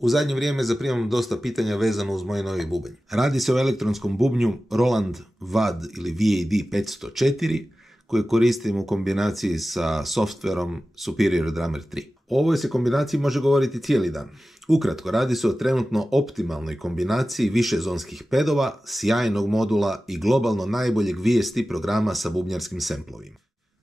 U zadnje vrijeme zaprimam dosta pitanja vezano uz moj novi bubanj. Radi se o elektronskom bubnju Roland VAD ili VAD 504 koje koristim u kombinaciji sa softverom Superior Drummer 3. O ovoj se kombinaciji može govoriti cijeli dan. Ukratko, radi se o trenutno optimalnoj kombinaciji višezonskih pedova, sjajnog modula i globalno najboljeg VST programa sa bubnjarskim semplovima.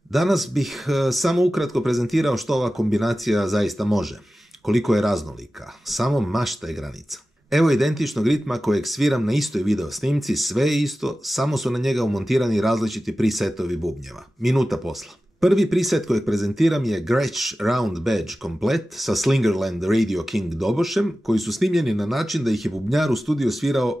Danas bih e, samo ukratko prezentirao što ova kombinacija zaista može koliko je raznolika. Samo mašta je granica. Evo identičnog ritma kojeg sviram na istoj video snimci, sve je isto, samo su na njega umontirani različiti presetovi bubnjeva. Minuta posla. Prvi preset kojeg prezentiram je Gretsch Round Badge komplet sa Slingerland Radio King dobošem, koji su snimljeni na način da ih je bubnjar u studiju svirao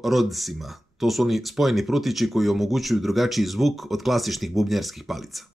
Rodsima. To su oni spojeni prutići koji omogućuju drugačiji zvuk od klasičnih bubnjarskih palica.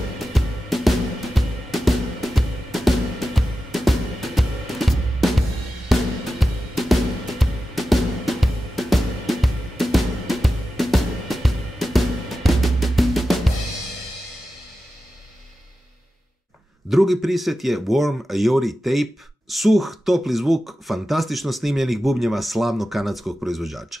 Drugi preset je Warm Ayori Tape, suh, topli zvuk fantastično snimljenih bubnjeva slavnog kanadskog proizvođača.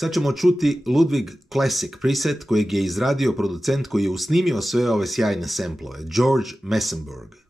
Sad ćemo čuti Ludwig Classic preset kojeg je izradio producent koji je usnimio sve ove sjajne samplove, George Messenberg.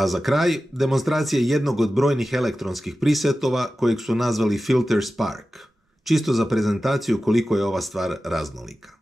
A za kraj, demonstracija jednog od brojnih elektronskih prisetova kojeg su nazvali Filter Spark, čisto za prezentaciju koliko je ova stvar raznolika.